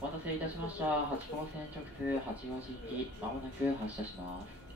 お待たせいたしました。八甲線直通八王子行きまもなく発車します。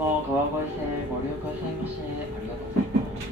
も川越線ご利用くださいましてありがとうございます。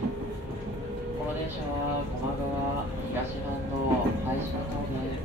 この電車は駒川東半島廃止の方面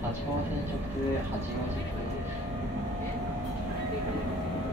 八号線直通八王子行です。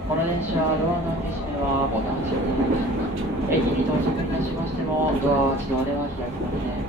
この電車ドアの開け閉めはボタン式です。駅に到着いたしましてもドアは自動では開きません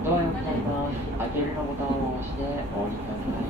ドアよくなります開けるのボタンを押してお降りください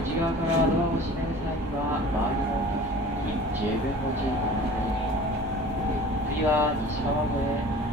内側からドアを閉める際には周りのお客様に十分ご注意ください次は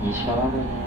西川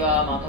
は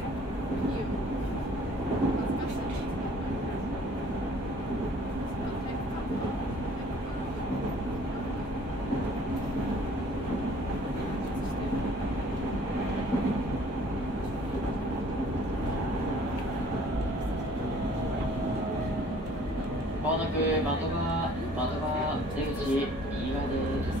まもなく的場、的場、出口、右側です。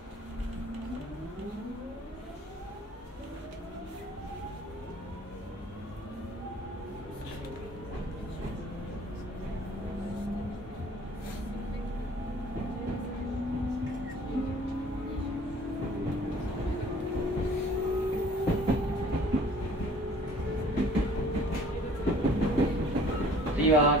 对啊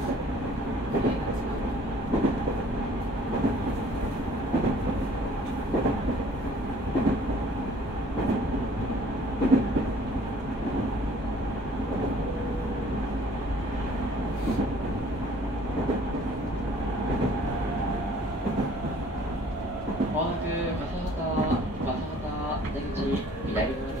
Tinggi.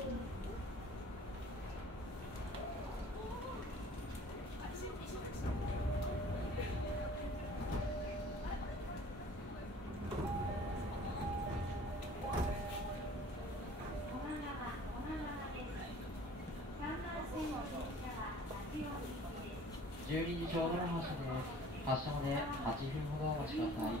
12時ちょうどの発車です発車まで8分ほどお待ちください。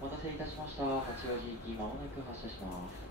お待たせいたしました。八王子行きまもなく発車します。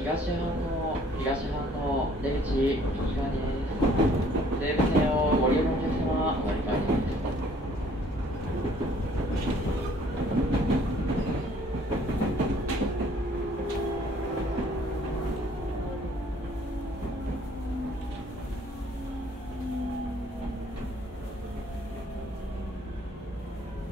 東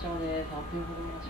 足まで3分ほど待ち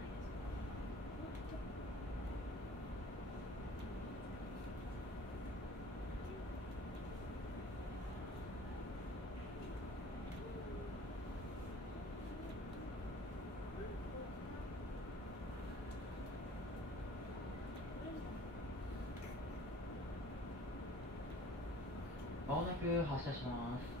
まもなく発車します。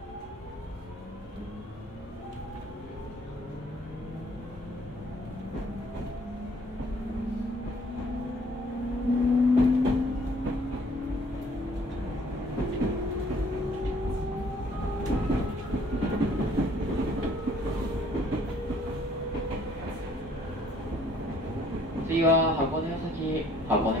崎箱根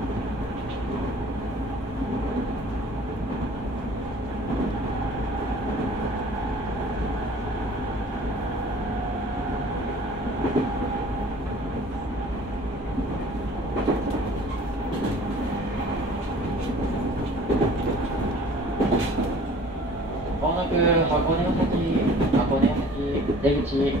先出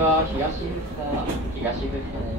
は東福生東福生です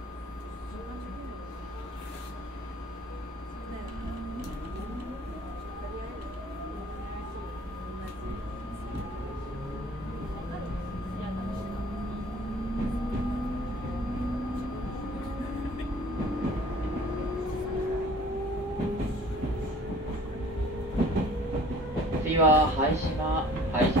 は拝島拝島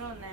non è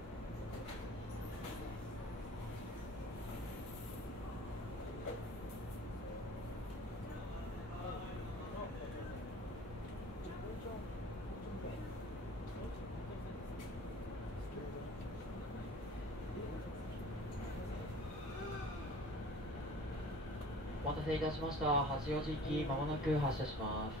待たせいたしました。八王子行きまもなく発車します。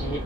急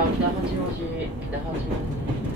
次は北八王子北八王子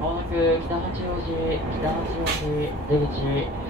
まもなく北八王子北八王子出口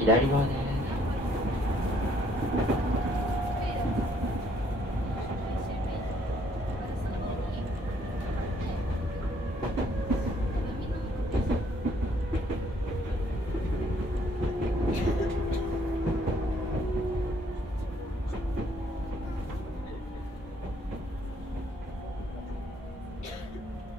左側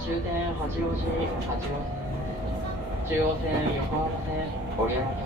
終点八王子八王子中央線横浜線折山線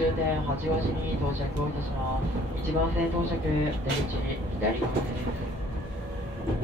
終点八王子に到着をいたします。1番線到着、出口左側です。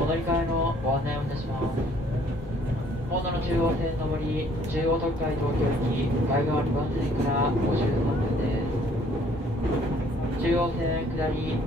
お乗り換えのご案内をいた。します。本土の中央線上り、中央特快東京行き、海側2番線から53分です。中央線下り、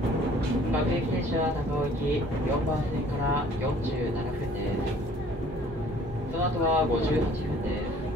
各駅停車高尾行き、4番線から47分です。その後は58分です。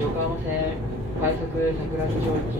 横浜線快速桜木町行き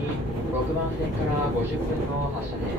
6番線から50分の発車です。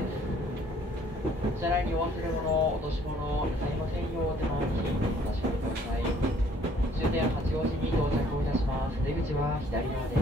車内にお忘れ物落とし物なさいませんようお手前にお確かめください。終点八王子に到着をいたします。出口は左側です。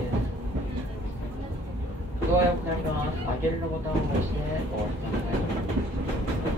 ドアよくなります。開けるのボタンを押してお降りください。